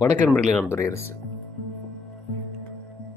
வணக்க நண்பர்களே நான் துரையரசு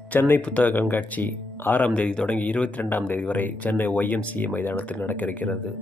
சென்னை புத்தக கண்காட்சி ஆறாம் தேதி தொடங்கி இருபத்தி ரெண்டாம் தேதி வரை சென்னை ஒய்எம்சிஏ மைதானத்தில் நடக்க இருக்கிறது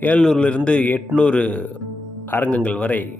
ஏழ்நூறிலிருந்து எட்நூறு அரங்கங்கள் வரை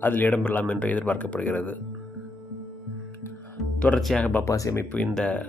அதில் இடம்பெறலாம் என்று எதிர்பார்க்கப்படுகிறது. தொடர்ச்சியாக பப்பாசி அமைப்பு இந்த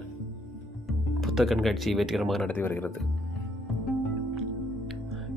புத்தக கண்காட்சியை வெற்றிகரமாக நடத்தி வருகிறது.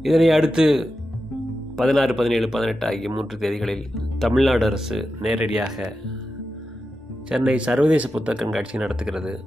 இதனை அடுத்து பதினாறு பதினேழு பதினெட்டு ஆகிய மூன்று தேதிகளில் தமிழ்நாடு அரசு நேரடியாக சென்னை சர்வதேச புத்தக கண்காட்சி நடத்துகிறது.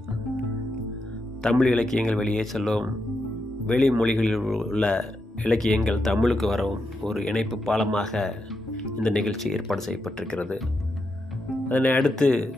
தமிழ் இலக்கியங்கள் வெளியே செல்லும். வெளி மொழிகளில் உள்ள இலக்கியங்கள் தமிழுக்கு வரவும் ஒரு இணைப்பு பாலமாக இந்த நிகழ்ச்சி ஏற்பாடு செய்யப்பட்டிருக்கிறது. அதனை அடுத்து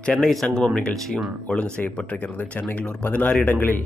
சென்னை சங்கமம் நிகழ்ச்சியும் ஒழுங்கு செய்யப்பட்டிருக்கிறது. சென்னையில் ஒரு பதினாறு இடங்களில்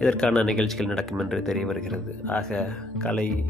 இதற்கான நிகழ்ச்சிகள் நடக்கும் என்று தெரிய வருகிறது. ஆக கலை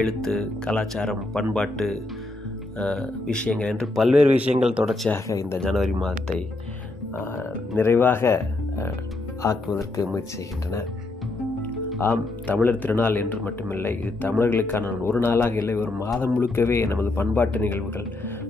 எழுத்து கலாச்சாரம் பண்பாட்டு விஷயங்கள் என்று பல்வேறு விஷயங்கள் தொடர்ச்சியாக இந்த ஜனவரி மாதத்தை நிறைவாக ஆக்குவதற்கு முயற்சி செய்கின்றன. ஆம் தமிழர் திருநாள் என்று மட்டுமில்லை இது தமிழர்களுக்கான ஒரு நாளாக இல்லை ஒரு மாதம் முழுக்கவே நமது பண்பாட்டு நிகழ்வுகள்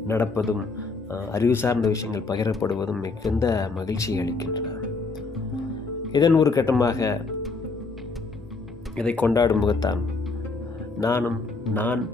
நடப்பதும் அறிவு சார்ந்த விஷயங்கள் பகிரப்படுவதும் மிகுந்த மகிழ்ச்சியை அளிக்கின்றன. இதன் ஒரு கட்டமாக இதை கொண்டாடும் முகத்தான் நானும் நான்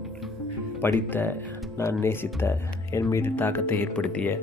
படித்த நான் நேசித்த என் மீது தாக்கத்தை ஏற்படுத்திய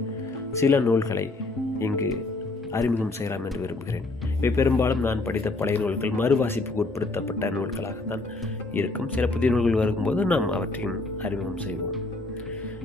சில நூல்களை இங்கு அறிமுகம் செய்யலாம் என்று விரும்புகிறேன். இவை பெரும்பாலும் நான் படித்த பழைய நூல்கள் மறுவாசிப்புக்கு உட்படுத்தப்பட்ட நூல்களாகத்தான் இருக்கும். சில புதிய நூல்கள் வரும்போது நாம் அவற்றையும் அறிமுகம் செய்வோம்.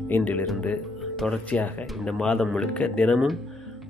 இன்றிலிருந்து தொடர்ச்சியாக இந்த மாதம் முழுக்க தினமும்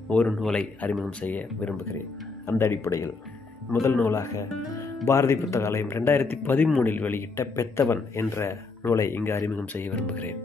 ஒரு நூலை அறிமுகம் செய்ய விரும்புகிறேன். அந்த அடிப்படையில் முதல் நூலாக பாரதி புத்தகாலயம் ரெண்டாயிரத்தி பதிமூணில் வெளியிட்ட பெத்தவன் என்ற நூலை இங்கு அறிமுகம் செய்ய விரும்புகிறேன்.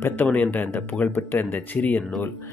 பெத்தவன் என்ற இந்த புகழ்பெற்ற இந்த சிறிய நூல்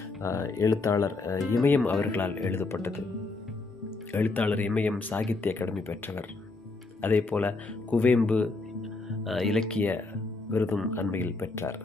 எழுத்தாளர் இமயம் அவர்களால் எழுதப்பட்டது. எழுத்தாளர் இமயம் சாகித்ய அகாடமி பெற்றவர். அதே போல குவேம்பு இலக்கிய விருதும் அண்மையில் பெற்றார்.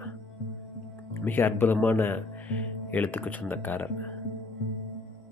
மிக அற்புதமான எழுத்துக்கு சொந்தக்காரர்.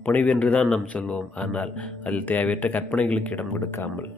புனைவு என்று தான் நாம் சொல்வோம். ஆனால் அதில் தேவையற்ற கற்பனைகளுக்கு இடம் கொடுக்காமல்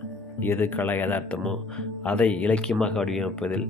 எது கலை யதார்த்தமோ அதை இலக்கியமாக வடிவமைப்பதில்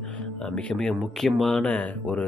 மிக மிக முக்கியமான ஒரு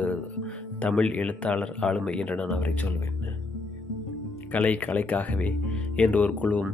தமிழ் எழுத்தாளர் ஆளுமை என்று நான் அவரை சொல்வேன். கலை கலைக்காகவே என்ற ஒரு குழுவும்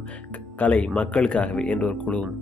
கலை மக்களுக்காகவே என்ற ஒரு குழுவும்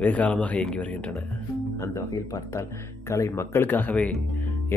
வெகுகாலமாக இயங்கி வருகின்றன. அந்த வகையில் பார்த்தால் கலை மக்களுக்காகவே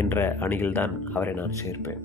என்ற அணியில்தான் அவரை நான் சேர்ப்பேன்.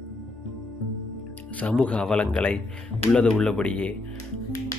சமூக அவலங்களை உள்ளது உள்ளபடியே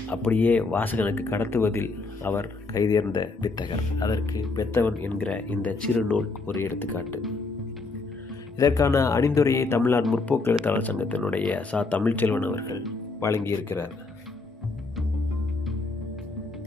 அப்படியே வாசகனுக்கு கடத்துவதில் அவர் கைதேர்ந்த வித்தகர் அதற்கு பெத்தவன் என்கிற இந்த சிறு நூல் ஒரு எடுத்துக்காட்டு. இதற்கான அணிந்துரையை தமிழ்நாடு முற்போக்கு எழுத்தாளர் சங்கத்தினுடைய சா. தமிழ்ச்செல்வன் அவர்கள் வழங்கியிருக்கிறார்.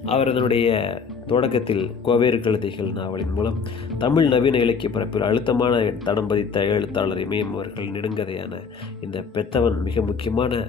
அவர் அதனுடைய தொடக்கத்தில் கோவேறு கழுதைகள் நாவலின் மூலம் தமிழ் நவீன இலக்கிய பரப்பில் அழுத்தமான தடம் பதித்த எழுத்தாளர் இமயம் அவர்கள் நெடுங்கதையான இந்த பெத்தவன் மிக முக்கியமான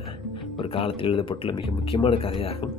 ஒரு காலத்தில் எழுதப்பட்டுள்ள மிக முக்கியமான கதையாகும்.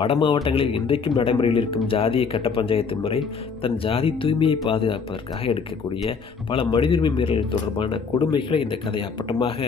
வட மாவட்டங்களில் இன்றைக்கும் நடைமுறையில் இருக்கும் ஜாதிய கட்ட பஞ்சாயத்து முறை தன் ஜாதி தூய்மையை பாதுகாப்பதற்காக எடுக்கக்கூடிய பல மனிதுரிமை மீறல்கள் தொடர்பான கொடுமைகளை இந்த கதை அப்பட்டமாக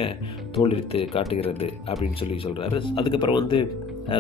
தோல்வித்து காட்டுகிறது அப்படின்னு சொல்லி சொல்கிறாரு அதுக்கப்புறம் வந்து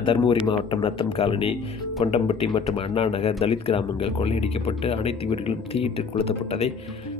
தருமபுரி மாவட்டம் நத்தம் காலனி கொண்டம்பட்டி மற்றும் அண்ணா நகர் தலித் கிராமங்கள் கொள்ளையடிக்கப்பட்டு அனைத்து வீடுகளும் தீயிட்டு கொளுத்தப்பட்டதை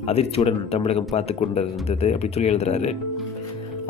அதிர்ச்சியுடன் தமிழகம் பார்த்து கொண்டிருந்தது அப்படின்னு சொல்லி எழுதுறாரு.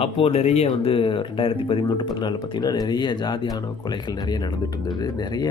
அப்போது நிறைய வந்து ரெண்டாயிரத்தி பதிமூன்று பதினாலு பார்த்திங்கன்னா நிறைய ஜாதி ஆணவ கொலைகள் நிறைய நடந்துட்டு இருந்தது. நிறைய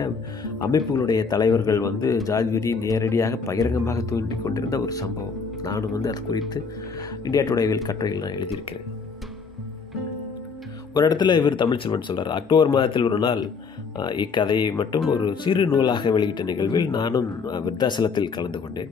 அமைப்புகளுடைய தலைவர்கள் வந்து ஜாதி வெறி நேரடியாக பகிரங்கமாக தூண்டி கொண்டிருந்த ஒரு சம்பவம். நானும் வந்து அது குறித்து இந்தியா டுடேவில் கட்டுரையில் நான் எழுதியிருக்கிறேன். ஒரு இடத்துல இவர் தமிழ்ச்செல்வன் சொல்கிறார் அக்டோபர் மாதத்தில் ஒரு நாள் இக்கதையை மட்டும் ஒரு சிறு நூலாக வெளியிட்ட நிகழ்வில் நானும் விருத்தாசலத்தில் கலந்து கொண்டேன்.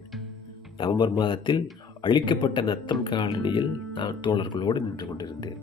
நவம்பர் மாதத்தில் அழிக்கப்பட்ட நத்தம் காலனியில் நான் தோழர்களோடு நின்று கொண்டிருந்தேன்.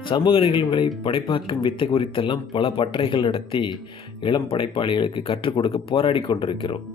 சமூக நிகழ்வுகளை படைப்பாக்கும் வித்தை குறித்தெல்லாம் பல பட்டறைகள் நடத்தி இளம் படைப்பாளிகளுக்கு கற்றுக் கொடுக்க போராடி கொண்டிருக்கிறோம்.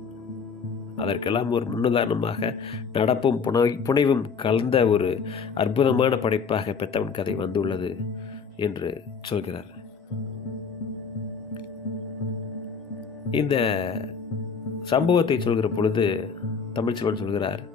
அதற்கெல்லாம் ஒரு முன்னுதாரணமாக நடப்பும் புனை புனைவும் கலந்த ஒரு அற்புதமான படைப்பாக பெத்தவன் கதை வந்துள்ளது என்று சொல்கிறார். இந்த சம்பவத்தை சொல்கிற பொழுது தமிழ்ச்செல்வன் சொல்கிறார்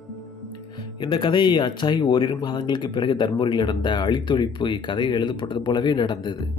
இந்த கதையை அச்சாகி ஓரிரு மாதங்களுக்கு பிறகு தர்மபுரியில் நடந்த அழித்தொழிப்பு இக்கதையில் எழுதப்பட்டது போலவே நடந்தது.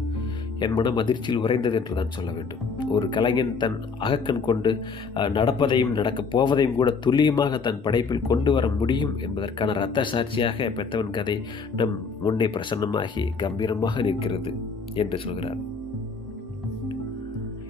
என் மனம் அதிர்ச்சியில் உறைந்தது என்று தான் சொல்ல வேண்டும். ஒரு கலைஞன் தன் அகக்கண் கொண்டு நடப்பதையும் நடக்கப் போவதையும் கூட துல்லியமாக தன் படைப்பில் கொண்டு வர முடியும் என்பதற்கான இரத்த சாட்சியாக பெத்தவன் கதை நம் முன்னே பிரசன்னமாகி கம்பீரமாக நிற்கிறது என்று சொல்கிறார்.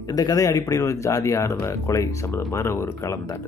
இந்த கதை அடிப்படையில் ஒரு ஜாதியானவ கொலை சம்பந்தமான ஒரு களம் தான்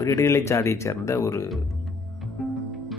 ஒரு இடைநிலை ஜாதியைச் சேர்ந்த ஒரு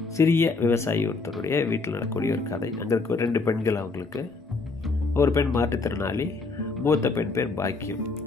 சிறிய விவசாயி ஒருத்தருடைய வீட்டில் நடக்கக்கூடிய ஒரு கதை. அங்கே இருக்க ரெண்டு பெண்கள் அவங்களுக்கு. ஒரு பெண் மாற்றுத்திறனாளி மூத்த பெண் பேர் பாக்கியம்.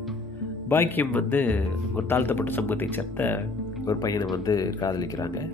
பாக்கியம் வந்து ஒரு தாழ்த்தப்பட்ட சமூகத்தைச் சேர்த்த ஒரு பையனை வந்து காதலிக்கிறாங்க.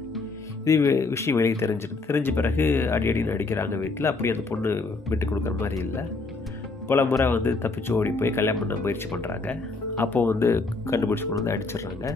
இது விஷயம் வெளியே தெரிஞ்சிருக்கு. தெரிஞ்ச பிறகு அடி அடின்னு அடிக்கிறாங்க வீட்டில். அப்படி அந்த பொண்ணு விட்டு கொடுக்குற மாதிரி இல்லை. பல முறை வந்து தப்பிச்சு ஓடி போய் கல்யாணம் பண்ண முயற்சி பண்ணுறாங்க அப்போது வந்து கண்டுபிடிச்சி கொண்டு வந்து அடிச்சிடுறாங்க.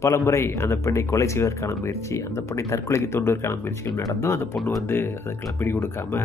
பல முறை அந்த பெண்ணை கொலை செய்வதற்கான முயற்சி அந்த பெண்ணை தற்கொலைக்கு தோன்றுவதற்கான முயற்சிகள் நடந்தும் அந்த பொண்ணு வந்து அதுக்கெல்லாம் பிடி கொடுக்காம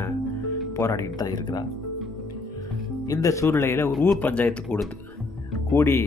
போராடிட்டு தான் இருக்கிறாள் இந்த சூழ்நிலையில் ஒரு ஊர் பஞ்சாயத்து கூடுது. கூடி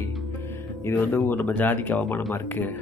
இது வந்து நம்ம ஜாதிக்கு அவமானமாக இருக்குது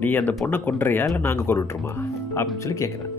நீ அந்த பொண்ணை கொன்றையா இல்லை நாங்கள் கொண்டுட்டுருமா அப்படின்னு சொல்லி கேட்குறேன்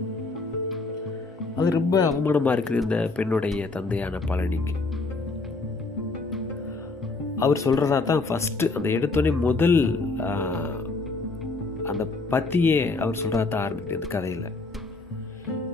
அது ரொம்ப அவமானமாக இருக்குது இந்த பெண்ணுடைய தந்தையான பழனிக்கு. அவர் சொல்கிறதா தான் ஃபஸ்ட்டு அந்த எடுத்தோடனே முதல் அந்த பத்தியே அவர் சொல்கிறதா தான் ஆரம்பிக்குது இந்த கதையில்.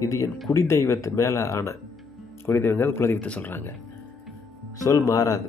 இது என் குடி தெய்வத்து மேலே ஆன குடி தெய்வங்கள் குலதெய்வத்தை சொல்கிறாங்க சொல் மாறாது.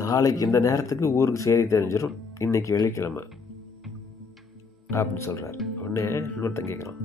நாளைக்கு இந்த நேரத்துக்கு ஊருக்கு செய்தி தெரிஞ்சிடும் இன்னைக்கு வெள்ளிக்கிழமை அப்படின்னு சொல்கிறாரு உடனே இன்னொருத்தன் கேட்குறான்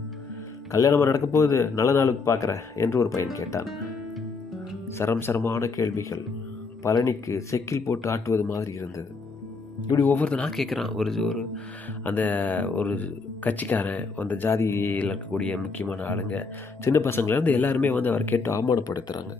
கல்யாணமாக நடக்க போகுது. நல்ல நாளுக்கு பார்க்குறேன் என்று ஒரு பையன் கேட்டான். சரம் சரமான கேள்விகள். பழனிக்கு செக்கில் போட்டு ஆட்டுவது மாதிரி இருந்தது. இப்படி ஒவ்வொருத்தனாக கேட்குறான் ஒரு ஒரு அந்த ஒரு கட்சிக்காரன் அந்த ஜாதியில் இருக்கக்கூடிய முக்கியமான ஆளுங்க சின்ன பசங்கள்லேருந்து எல்லாருமே வந்து அவர் கேட்டு அவமானப்படுத்துகிறாங்க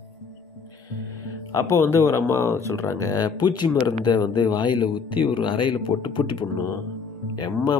அப்போ வந்து ஒரு அம்மா சொல்கிறாங்க பூச்சி மருந்தை வந்து வாயில் ஊற்றி ஒரு அறையில் போட்டு பூட்டி போடணும். எம்மா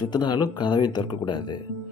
சுத்தினாலும் கதவையும் திறக்கக்கூடாது.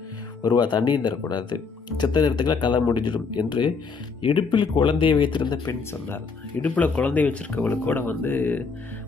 ரூபா தண்ணியும் தரக்கூடாது. செத்த நேரத்துக்குலாம் கதை முடிஞ்சிடும் என்று இடுப்பில் குழந்தையை வைத்திருந்த பெண் சொன்னார் இடுப்பில் குழந்தைய வச்சிருக்கவங்களுக்கு கூட வந்து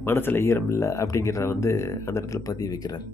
மனசில் ஈரம் இல்லை அப்படிங்கிறத வந்து அந்த இடத்துல பதிவு வைக்கிறார்.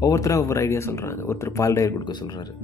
ஒவ்வொருத்தராக ஒவ்வொரு ஐடியா சொல்கிறாங்க ஒருத்தர் பால் டயர் கொடுக்க சொல்கிறாரு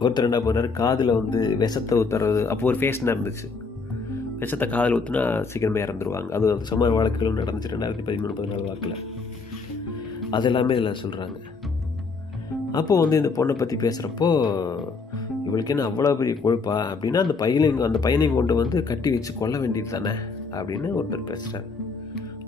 ஒருத்தர் என்ன பண்ணாரு? காதில் வந்து விஷத்தை ஊத்துறது அப்போ ஒரு ஃபேஷனாக இருந்துச்சு. விஷத்தை காதில் ஊற்றுனா சீக்கிரமே இறந்துருவாங்க. அது சுமார் வழக்குகளும் நடந்துச்சு. ரெண்டாயிரத்தி பதிமூணு பதினாலு வாக்கில் அது எல்லாமே இதில் சொல்கிறாங்க அப்போது வந்து இந்த பொண்ணை பற்றி பேசுகிறப்போ இவளுக்கு என்ன அவ்வளோ பெரிய கொழுப்பா? அப்படின்னா அந்த பையனையும் அந்த பையனையும் கொண்டு வந்து கட்டி வச்சு கொல்ல வேண்டியது தானே அப்படின்னு ஒருத்தர் பேசுகிறார்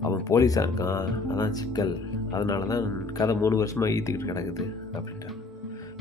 அவன் போலீஸாக இருக்கான் அதான் சிக்கல். அதனால தான் கதை மூணு வருஷமாக ஈத்திக்கிட்டு கிடக்குது அப்படின்ட்டான்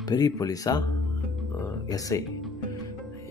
பெரிய போலீஸா? எஸ்ஐ.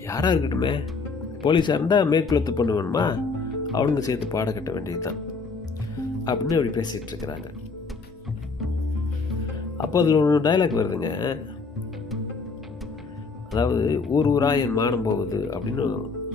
யாராக இருக்கட்டுமே போலீஸாக இருந்தால் மேற்குலத்து பொண்ணு வேணுமா? அவனுங்க சேர்த்து பாடம் கட்ட வேண்டியது தான் அப்படின்னு அப்படி பேசிகிட்டு இருக்கிறாங்க. அப்போ அதில் ஒரு டைலாக் வருதுங்க. அதாவது ஊர் ஊராக என் மானம் போகுது அப்படின்னு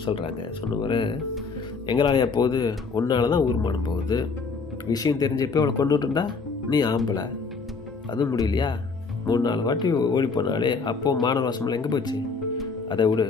சொல்கிறாங்க சொன்னவர் எங்களாலையா போகுது உன்னால தான் ஊர் மானம் போகுது. விஷயம் தெரிஞ்சப்போ அவளை கொண்டு இருந்தா நீ ஆம்பளை. அதுவும் முடியலையா? மூணு நாலு வாட்டி ஓடி போனாலே அப்போது மாணவாசமெல்லாம் எங்கே போச்சு? அதை விடு.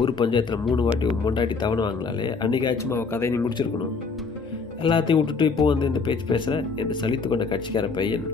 ஊர் பஞ்சாயத்தில் மூணு வாட்டி மொண்டாட்டி பொண்டாட்டி தவணை வாங்கினாலே அன்றைக்கி ஆச்சுமா அவள் கதையை நீ முடிச்சிருக்கணும்? எல்லாத்தையும் விட்டுட்டு இப்போ வந்து இந்த பேச்சு பேசுகிற என்று சலித்து கொண்ட கட்சிக்கார பையன்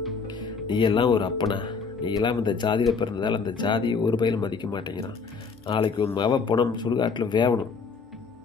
நீ எல்லாம் ஒரு அப்பனா. நீ எல்லாம் இந்த ஜாதியில் பிறந்ததால் அந்த ஜாதியை ஒரு பயிலும் மதிக்க மாட்டேங்கிறான். நாளைக்கு உன் மவ புணம் சுடுகாட்டில் வேவணும்.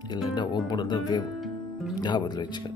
இல்லைன்னா உன் புணம் தான் வேவும். ஞாபகத்தில் வச்சுக்க.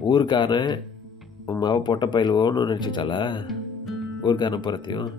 ஊருக்காரன் உன் மவ பொட்ட பயில் ஓணும்னு நினச்சிட்டாளா? ஊருக்காரன் புறத்தையும்.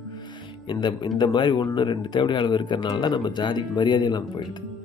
இந்த இந்த மாதிரி ஒன்று ரெண்டு தேவடி அளவு இருக்கிறனால தான் நம்ம ஜாதிக்கு மரியாதை இல்லாமல் போயிடுது.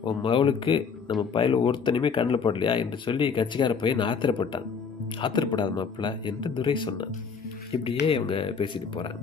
உன் மகளுக்கு நம்ம பயில் ஒருத்தனையுமே கண்ணில் படலையா? என்று சொல்லி கட்சிக்கார பையன் ஆத்திரப்பட்டான். ஆத்திரப்படாத மாப்பிள்ள என்று துரை சொன்னான். இப்படியே அவங்க பேசிட்டு போகிறாங்க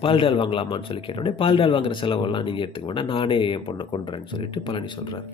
பால்டால் வாங்கலாமான்னு சொல்லி கேட்டோடனே பால்டால் வாங்குற செலவெல்லாம் நீங்கள் எடுத்துக்க வேண்டாம். நானே என் பொண்ணை கொண்டுறேன்னு சொல்லிட்டு பழனி சொல்கிறார்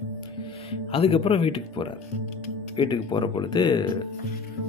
அதுக்கப்புறம் வீட்டுக்கு போகிறார் வீட்டுக்கு போகிற பொழுது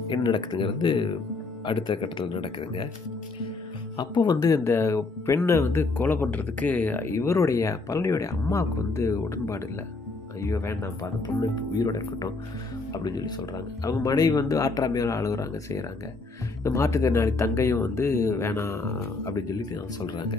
என்ன நடக்குதுங்கிறது அடுத்த கட்டத்தில் நடக்குதுங்க. அப்போ வந்து இந்த பெண்ணை வந்து கொலை பண்ணுறதுக்கு இவருடைய பழனியோடைய அம்மாவுக்கு வந்து உடன்பாடு இல்லை. ஐயோ வேண்டாம்ப்பா அந்த பொண்ணு உயிரோடு உயிரோட இருக்கட்டும் அப்படின்னு சொல்லி சொல்கிறாங்க அவங்க மனைவி வந்து ஆற்றாமையால் அழுகுறாங்க செய்கிறாங்க இந்த மாற்றுத்திறனாளி தங்கையும் வந்து வேணாம் அப்படின்னு சொல்லி சொல்கிறாங்க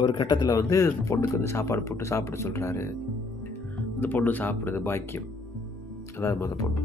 ஒரு கட்டத்தில் வந்து அந்த பொண்ணுக்கு வந்து சாப்பாடு போட்டு சாப்பிட சொல்கிறாரு அந்த பொண்ணு சாப்பிடுறது பாக்கியம். அதாவது மொதல் பொண்ணு.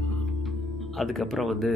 அதுக்கப்புறம் வந்து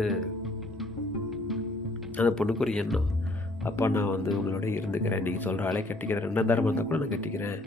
அந்த பொண்ணுக்கு ஒரு எண்ணம். அப்போ நான் வந்து உங்களோட இருந்துக்கிறேன். நீங்கள் சொல்கிற ஆளே கட்டிக்கிறேன். ரெண்டாம் தரமாக இருந்தால் கூட நான் கட்டிக்கிறேன்.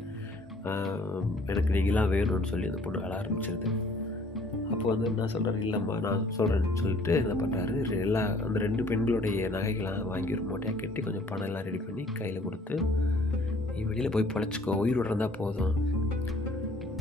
எனக்கு நீங்களாம் வேணும்னு சொல்லி அந்த பொண்ணு அழ ஆரம்பிச்சிருது. அப்போ வந்து என்ன சொல்கிறார் இல்லைம்மா நான் சொல்கிறேன்னு சொல்லிட்டு என்ன பண்ணுறாரு எல்லா அந்த ரெண்டு பெண்களுடைய நகைகள்லாம் வாங்கி ஒரு மூட்டையாக கட்டி கொஞ்சம் பணம் எல்லாம் ரெடி பண்ணி கையில் கொடுத்து நீ வெளியில் போய் பழச்சிக்கோ உயிர் இருந்தால் போதும்.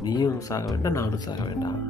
நீயும் சாக வேண்டாம் நானும் சாக வேண்டாம்.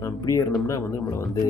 நான் இப்படியே இருந்தோம்னா வந்து நம்மளை வந்து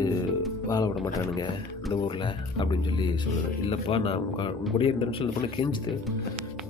வாழ விட மாட்டானுங்க இந்த ஊரில் அப்படின்னு சொல்லி சொல்லுது இல்லைப்பா நான் உங்க உங்களுடைய இருந்தேன்னு சொல்லி பொண்ணு கெஞ்சுது.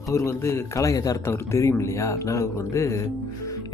அவர் வந்து கலை யதார்த்தம் அவருக்கு தெரியும் இல்லையா? அதனால் அவர் வந்து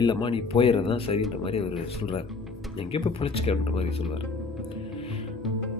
இல்லைம்மா நீ போயிடுறது தான் சரின்ற மாதிரி அவர் சொல்கிறார் எங்கேயோ போய் பொழைச்சிக்கன்ற மாதிரி சொல்வார்.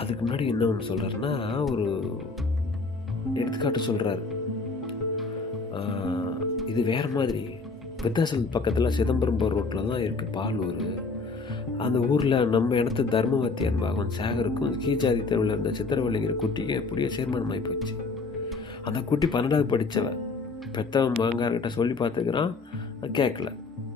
அதுக்கு முன்னாடி என்ன ஒன்று சொல்கிறாருன்னா ஒரு எடுத்துக்காட்டு சொல்கிறார் இது வேறு மாதிரி. விருத்தாசலம் பக்கத்தில் சிதம்பரம் ரோட்டில் தான் இருக்குது பாலூர். அந்த ஊரில் நம்ம இடத்து தர்மவத்தியன் பாகவன் சேகருக்கும் கீஜாதி தெருவில் இருந்த சித்திரவள்ளிங்கிற குட்டிக்கு எப்படியோ சேர்மானமாகி போச்சு. அந்த குட்டி பன்னெண்டாவது படித்தவன் பெத்தவன் மாங்கார்கிட்ட சொல்லி பார்த்துக்கிறான் கேட்கல.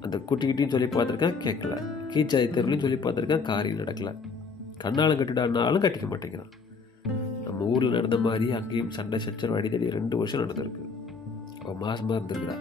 அந்த குட்டிக்கிட்டையும் சொல்லி பார்த்துருக்கேன் கேட்கல. கீச்சாய் தெருவுலையும் சொல்லி பார்த்துருக்கேன் காரியம் நடக்கலை. கண்ணாலும் கட்டிடானாலும் கட்டிக்க மாட்டேங்கிறான். நம்ம ஊரில் நடந்த மாதிரி அங்கேயும் சண்டை சச்சரவு அடித்தடி ரெண்டு வருஷம் நடந்திருக்கு. அவள் மாதமாக இருந்திருக்கிறா.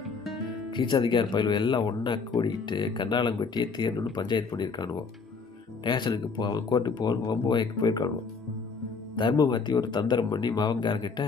கீச்சாதிகார் பயிலும் எல்லாம் ஒன்றா கூடிக்கிட்டு கண்ணாலம் கட்டியே தீரணும்னு பஞ்சாயத்து பண்ணியிருக்கானுவோ. ஸ்டேஷனுக்கு போ அவன் கோர்ட்டுக்கு போவான் வம்பு வாய்க்கு போயிருக்கானுவோ. தர்மபத்தி ஒரு தந்திரம் பண்ணி மாவங்காரங்கிட்ட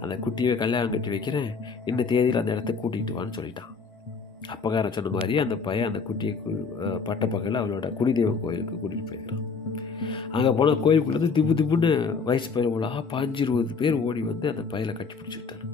அந்த குட்டியை கல்யாணம் கட்டி வைக்கிறேன். இந்த தேதியில் அந்த இடத்த கூட்டிகிட்டு வான்னு சொல்லிட்டான். அப்பகாரம் சொன்ன மாதிரி அந்த பையன் அந்த குட்டியை பட்டப்பகலில் அவளோட குடிதெய்வம் கோயிலுக்கு கூட்டிகிட்டு போயிருக்கிறான் அங்கே போனால் கோயிலுக்குள்ளேருந்து திப்பு திப்புன்னு வயசு பயில போல பாஞ்சு இருபது பேர் ஓடி வந்து அந்த பையலை கட்டி பிடிச்சிக்கிட்டாங்க.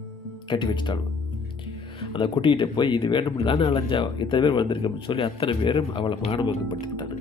கட்டி வச்சுட்டாங்க. அந்த குட்டிகிட்ட போய் இது வேண்டும் தானே அலைஞ்சா? இத்தனை பேர் வந்திருக்கோம்னு சொல்லி அத்தனை பேரும் அவளை மானமங்கப்படுத்திக்கிட்டாங்க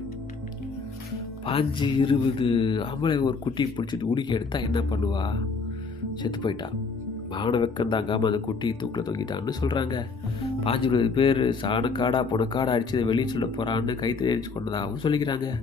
பாஞ்சு இருபது ஆம்பளை ஒரு குட்டியை பிடிச்சிட்டு உடுக்கி எடுத்தால் என்ன பண்ணுவா? செத்து போயிட்டா. மான வெக்கம் தாங்காமல் அந்த குட்டி தூக்கில் தொங்கிட்டான்னு சொல்கிறாங்க பாஞ்சு இருபது பேர் சாணக்காடா புனக்காடா அடிச்சு வெளியே சொல்ல போகிறான்னு கைத்தறி அடிச்சு கொண்டதாகவும் சொல்லிக்கிறாங்க.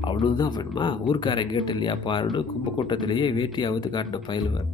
அவ்வளவு தான் வேணுமா? ஊருக்காரன் கேட்டு இல்லையா பாருன்னு கும்பக்கூட்டத்திலேயே வேட்டி அவுத்து காட்டின பயிலுவன்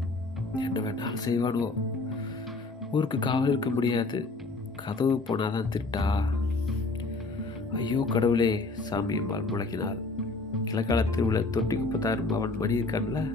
என்ன வேணாலும் செய்வானுவோ. ஊருக்கு காவல் இருக்க முடியாது. கதவு போனாதான் திட்டா. ஐயோ கடவுளே சாமி அம்பாள் முழக்கினாள். இலக்கால திருவிழா தொட்டி குப்பத்தாரும் அவன் மணி இருக்கான்ல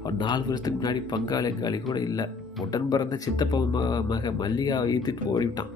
அவன் நாலு வருஷத்துக்கு முன்னாடி பங்காளி எங்காளி கூட இல்லை. உடன் பிறந்த சித்தப்பா ம- மக மல்லிகாவை ஈத்துட்டு ஓடிவிட்டான்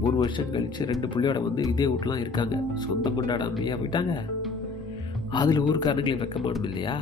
மூணு வருஷம் கழித்து ரெண்டு பிள்ளையோட வந்து இதே வீட்டுலாம் இருக்காங்க. சொந்தம் கொண்டாடாமையா போயிட்டாங்க. அதில் ஊருக்காரங்களே வெக்கமானும் இல்லையா?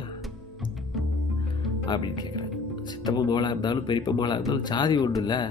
அப்படின்னு கேட்குறாங்க சித்தப்பா மாவளாக இருந்தாலும் பெரியப்பா மாவளாக இருந்தாலும் ஜாதி ஒன்றும் இல்லை.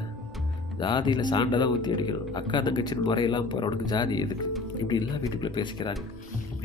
ஜாதியில் சாண்டை தான் ஊற்றி அடிக்கணும். அக்கா தங்கச்சின் முறையெல்லாம் போகிறவனுக்கு ஜாதி எதுக்கு? இப்படி எல்லாம் வீட்டுக்குள்ளே பேசிக்கிறாங்க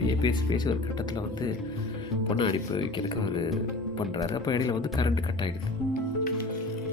இப்படியே பேசி பேசி ஒரு கட்டத்தில் வந்து பொண்ணை அனுப்பி வைக்கிறதுக்கு அவர் பண்ணுறாரு அப்போ இடையில வந்து கரண்ட் கட் ஆகிடுது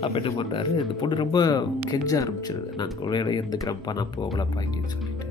அப்போ என்ன பண்ணுறாரு இந்த பொண்ணு ரொம்ப கெஞ்ச ஆரம்பிச்சிருது. நாங்கள் ஒரு இடையே இருந்துக்கிறோம்ப்பா நான் போகலப்பா இங்கேன்னு சொல்லிட்டு.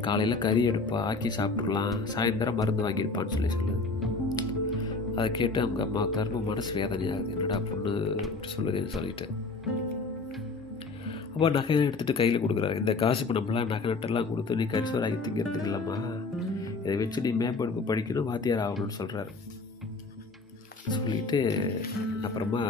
காலையில் கறி எடுப்பா ஆக்கி சாப்பிட்றலாம் சாயந்தரம் மருந்து வாங்கியிருப்பான்னு சொல்லி சொல்லுது. அதை கேட்டு அவங்க அம்மா தரப்பு மனசு வேதனையாகுது. என்னடா பொண்ணு? அப்படி சொல்லுதுன்னு சொல்லிட்டு. அப்போ நகையெல்லாம் எடுத்துகிட்டு கையில் கொடுக்குறாரு. இந்த காசு பணம்லாம் நகை நட்டெல்லாம் கொடுத்து நீ கரிசோராகி திங்கிறதுக்கு இல்லைம்மா. இதை வச்சு நீ மேம்படுப்பு படிக்கணும் வாத்தியார் ஆகணும்னு சொல்கிறாரு சொல்லிட்டு அப்புறமா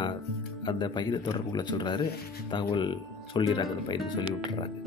அந்த பையனை தொடர்புகளை சொல்கிறாரு தகவல் சொல்லிடுறாங்க அந்த பையனுக்கு சொல்லி விட்டுறாங்க.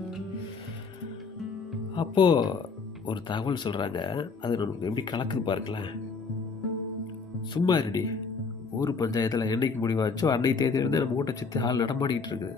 அப்போது ஒரு தகவல் சொல்கிறாங்க அது நமக்கு எப்படி கலக்குது பாருங்களேன். சும்மா இருடி. ஊர் பஞ்சாயத்தில் என்னைக்கு முடிவாச்சோ அன்னைக்கு தேதியிலேருந்து நம்ம ஊட்ட சுற்றி ஆள் நடமாடிக்கிட்டு இருக்குது.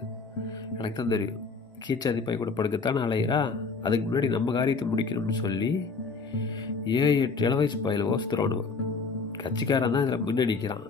எனக்கு தான் தெரியும். கீச்சாதி பை கூட படுக்கத்தான் அலையிறா அதுக்கு முன்னாடி நம்ம காரியத்தை முடிக்கணும்னு சொல்லி ஏழு எட்டு இளவயசு வயசு பயில ஓசுத்துறவனுவன் கட்சிக்காரன் தான் இதில் முன்னே நிற்கிறான்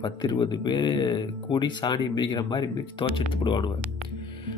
பத்து இருபது பேர் கூடி சாணி மீக்கிற மாதிரி மீச்சு துவச்சி எடுத்து போடுவானுவன்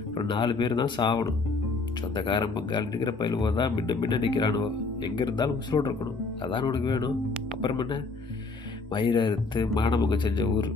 அப்புறம் நாலு பேர் தான் சாவணும். சொந்தக்காரன் பங்காளி நிற்கிற பயிலுவோ தான் முன்ன முன்ன நிற்கிறானுவோ எங்கே இருந்தாலும் உசுரோடு இருக்கணும். அதான் உனக்கு வேணும். அப்புறம் என்ன? மயிரை அறுத்து மானமுகம் செஞ்ச ஊர்.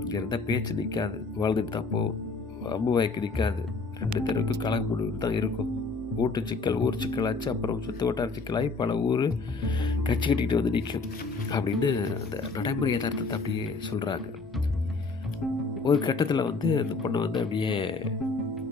இங்கே இருந்தால் பேச்சு நிற்காது வாழ்ந்துட்டு தான் போகும் அம்பு வாய்க்கு நிற்காது ரெண்டு தெருவுக்கும் கலங்க முடிவு தான் இருக்கும். கூட்டு சிக்கல் ஊர் சிக்கலாச்சு அப்புறம் சுற்று வட்டார சிக்கலாகி பல ஊர் கட்சி கட்டிக்கிட்டு வந்து நிற்கும் அப்படின்னு அந்த நடைமுறை யதார்த்தத்தை அப்படியே சொல்கிறாங்க ஒரு கட்டத்தில் வந்து அந்த பொண்ணை வந்து அப்படியே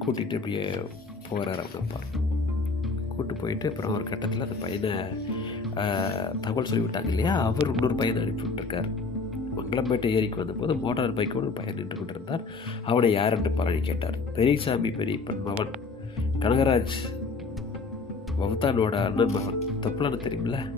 கூட்டிகிட்டு அப்படியே போகிறாரு அவங்க அப்பா கூட்டு போயிட்டு அப்புறம் ஒரு கட்டத்தில் அந்த பையனை தகவல் சொல்லிவிட்டாங்க இல்லையா? அவர் இன்னொரு பையனை அனுப்பி மங்களம்பேட்டை ஏரிக்கு வந்தபோது மோட்டார் பைக்கோடு பையன் நின்று கொண்டிருந்தார். அவனை யார் என்று பழனி கேட்டார். பெரியசாமி பெரியப்பன் மவன். கனகராஜ் வவுத்தானோட அண்ணன் மகன் தப்புலான தெரியுமில்ல?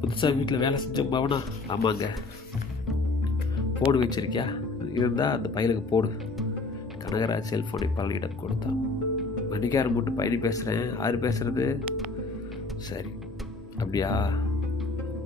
புதுசாக வீட்டில் வேலை செஞ்ச மகனா ஆமாங்க. போடு வச்சிருக்கியா? இருந்தால் அந்த பையனுக்கு போடு. கனகராஜ் செல்ஃபோனை பழனியிடம் கொடுத்தான். மணிக்காரன் மட்டும் பயணி பேசுகிறேன் யார் பேசுகிறது சரி. அப்படியா?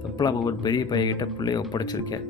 அப்பலாம் மகன் பெரிய பையன்கிட்ட பிள்ளைய ஒப்படைச்சிருக்கேன்.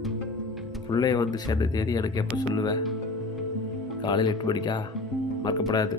பிள்ளைய வந்து சேர்ந்த தேதி எனக்கு எப்போ சொல்லுவேன் காலையில் எட்டு மணிக்கா? மறக்கப்படாது.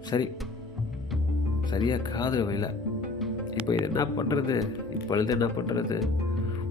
சரி. சரியாக காது வைல இப்போ இது என்ன பண்ணுறது இப்பொழுது என்ன பண்ணுறது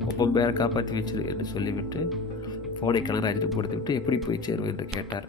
ஒப்பம் பேரை காப்பாற்றி வச்சிரு என்று சொல்லிவிட்டு ஃபோனை கனராஜிட்டு கொடுத்து விட்டு எப்படி போய் சேருவேன்? என்று கேட்டார்.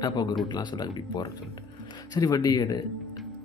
அப்போ அவங்க ரூட்லாம் சொன்னாங்க இப்படி போகிறேன்னு சொல்லிட்டு. சரி வண்டி எடு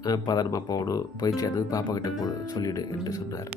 பதனமாக போகணும். போய் சேர்ந்தது பாப்பா கிட்ட போ சொல்லிவிடு என்று சொன்னார்.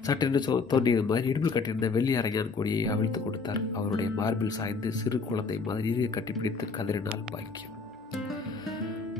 சட்டென்று சொ தோன்றியது மாதிரி இடுப்பில் கட்டியிருந்த வெள்ளி அரங்கான் கொடியை அவிழ்த்து கொடுத்தார். அவருடைய மார்பில் சாய்ந்து சிறு குழந்தை மாதிரி கட்டிப்பிடித்து கதறினால் பாக்கியம்.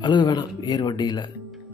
அழுக வேணாம். ஏர் வண்டியில்.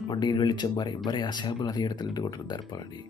வண்டியின் வெளிச்சம் வரை வரை அசையாமல் அதே இடத்தில் நின்று கொண்டிருந்தார் பழனி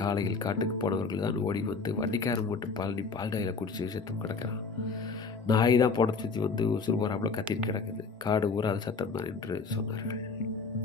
காலையில் காட்டுக்கு போனவர்கள் தான் ஓடி வந்து வண்டிக்காரன் மட்டும் பழனி பால்டாயில் குடிச்சு செத்தும் கிடக்கிறான். நாய் தான் போட சுற்றி வந்து உசுறு போகிறாப்புல கத்திட்டு கிடக்குது. காடு ஊராத சத்தம் தான் என்று சொன்னார்கள்.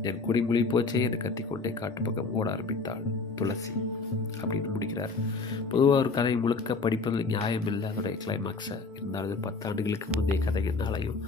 என் குடிமொழி போச்சே என்று கத்திக்கொண்டே காட்டு பக்கம் ஓட ஆரம்பித்தாள் துளசி. அப்படின்னு முடிக்கிறார். பொதுவாக ஒரு கதை முழுக்க படிப்பதில் நியாயம் இல்லை. அதோடைய கிளைமாக்ஸை இருந்தாலும் பத்தாண்டுகளுக்கு முந்தைய கதைகள்னாலையும்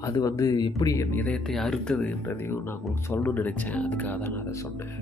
அது வந்து எப்படி என் இதயத்தை அறுத்தது என்றதையும் நான் உங்களுக்கு சொல்லணும்னு நினச்சேன். அதுக்காக தான் நான் அதை சொன்னேன்.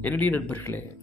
என்னுடைய நண்பர்களே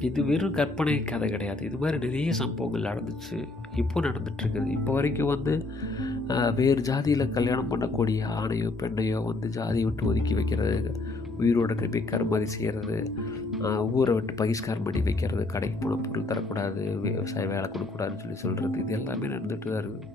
இது வெறும் கற்பனை கதை கிடையாது. இது மாதிரி நிறைய சம்பவங்கள் நடந்துச்சு. இப்போ நடந்துட்டுருக்குது. இப்போ வரைக்கும் வந்து வேறு ஜாதியில் கல்யாணம் பண்ணக்கூடிய ஆணையோ பெண்ணையோ வந்து ஜாதியை விட்டு ஒதுக்கி வைக்கிறது உயிரோட திருப்பி கருமாதி செய்கிறது. ஊரை விட்டு பகிஷ்காரம் பண்ணி வைக்கிறது கடைக்கு போன பொருள் தரக்கூடாது விவசாய வேலை கொடுக்கக்கூடாதுன்னு சொல்லி சொல்கிறது இது எல்லாமே நடந்துட்டு தான் இருக்குது.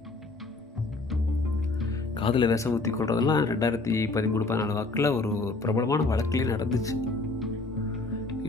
காதில் விஷம் ஊற்றி கொள்றதெல்லாம் ரெண்டாயிரத்தி பதிமூணு பதினாலு வாக்கில் ஒரு பிரபலமான வழக்கிலே நடந்துச்சு.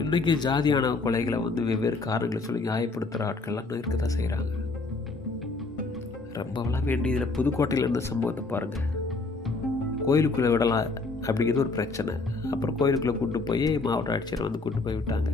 இன்றைக்கி ஜாதியான கொலைகளை வந்து வெவ்வேறு காரணங்களை சொல்லி நியாயப்படுத்துகிற ஆட்கள்லாம் இருக்க தான் செய்கிறாங்க ரொம்பலாம் வேண்டியதில் புதுக்கோட்டையில் இருந்த சம்பவத்தை பாருங்கள் கோயிலுக்குள்ளே விடலாம் அப்படிங்கிறது ஒரு பிரச்சனை. அப்புறம் கோயிலுக்குள்ளே கூட்டு போய் மாவட்ட ஆட்சியர் வந்து கூட்டு போய் விட்டாங்க.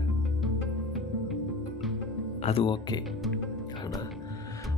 அது ஓகே. ஆனால்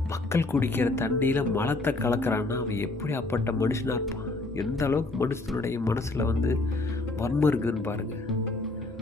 மக்கள் குடிக்கிற தண்ணியில் மலத்தை கலக்கிறான்னா அவன் எப்படி அப்பட்ட மனுஷனாக இருப்பான்? எந்த அளவுக்கு மனுஷனுடைய மனசில் வந்து வன்மம் இருக்குதுன்னு பாருங்கள்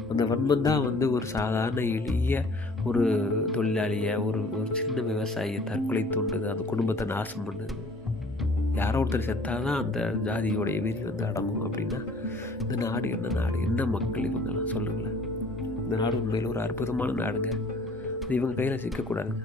அந்த வன்மம் தான் வந்து ஒரு சாதாரண எளிய ஒரு தொழிலாளியை ஒரு ஒரு சின்ன விவசாயியை தற்கொலை தூண்டுது அந்த குடும்பத்தை நாசம் பண்ணுது. யாரோ ஒருத்தர் செத்தால் தான் அந்த ஜாதியோடைய வீதி வந்து அடங்கும் அப்படின்னா இந்த நாடு என்ன நாடு? என்ன மக்கள் இவங்கெல்லாம்? சொல்லுங்களேன். இந்த நாடு உண்மையில் ஒரு அற்புதமான நாடுங்க. அது இவங்க கையில் சிக்கக்கூடாதுங்க.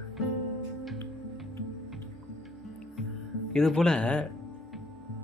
இதுபோல்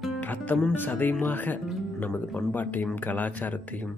ரத்தமும் சதையுமாக நமது பண்பாட்டையும் கலாச்சாரத்தையும்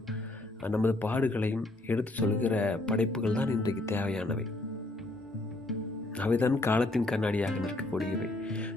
நமது பாடுகளையும் எடுத்து சொல்கிற படைப்புகள் தான் இன்றைக்கு தேவையானவை. அவைதான் காலத்தின் கண்ணாடியாக நிற்கக்கூடியவை.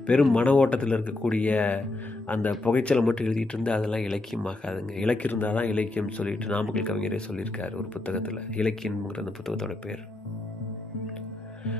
வெறும் மன ஓட்டத்தில் இருக்கக்கூடிய அந்த புகைச்சலை மட்டும் எழுதிட்டு இருந்தால் அதெல்லாம் இலக்கியமாகாதுங்க. இலக்கியம் இருந்தால் தான் இலக்கியம் சொல்லிட்டு நாமக்கல் கவிஞரே சொல்லியிருக்காரு ஒரு புத்தகத்தில். இலக்கியம்ங்கிற அந்த புத்தகத்தோட பேர்.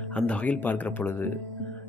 அந்த வகையில் பார்க்குற பொழுது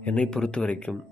என்னை பொறுத்த வரைக்கும்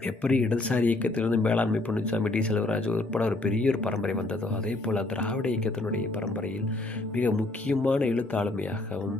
எப்படி இடதுசாரி இயக்கத்திலிருந்து மேலாண்மை பொன்னிசாமி டி. செல்வராஜ் உட்பட ஒரு பெரிய ஒரு பரம்பரை வந்ததோ அதே போல் திராவிட இயக்கத்தினுடைய பரம்பரையில் மிக முக்கியமான எழுத்தாளுமையாகவும்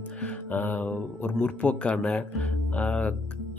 ஒரு முற்போக்கான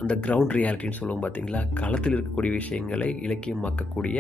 அந்த கிரவுண்ட் ரியாலிட்டின்னு சொல்லுவோம் பார்த்தீங்களா? களத்தில் இருக்கக்கூடிய விஷயங்களை இலக்கியமாக்கக்கூடிய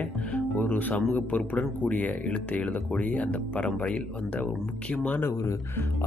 ஒரு சமூக பொறுப்புடன் கூடிய எழுத்தை எழுதக்கூடிய அந்த பரம்பரையில் வந்த ஒரு முக்கியமான ஒரு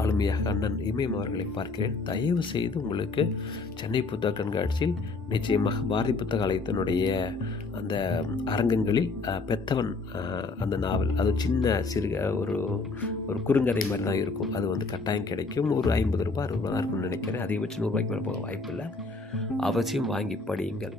ஆளுமையாக அண்ணன் இமயம் அவர்களை பார்க்கிறேன். தயவு செய்து உங்களுக்கு சென்னை புத்தக கண்காட்சியில் நிச்சயமாக பாரதி புத்தக ஆலயத்தினுடைய அந்த அரங்கங்களில் பெத்தவன் அந்த நாவல் அது சின்ன சிறு ஒரு ஒரு குறுங்கதை மாதிரி தான் இருக்கும். அது வந்து கட்டாயம் கிடைக்கும். ஒரு ஐம்பது ரூபாய் அறுபது ரூபா இருக்கும்னு நினைக்கிறேன். அதிகபட்சம் நூறுரூபாய்க்கு மேலே போக வாய்ப்பில்லை. அவசியம் வாங்கி படியுங்கள்.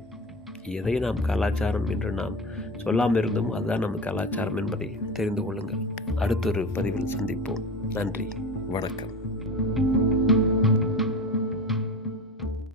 எதை நாம் கலாச்சாரம் என்று நாம் சொல்லாமல் இருந்தும் அதுதான் நம்ம கலாச்சாரம் என்பதை தெரிந்து கொள்ளுங்கள். அடுத்தொரு பதிவில் சந்திப்போம். நன்றி. வணக்கம்.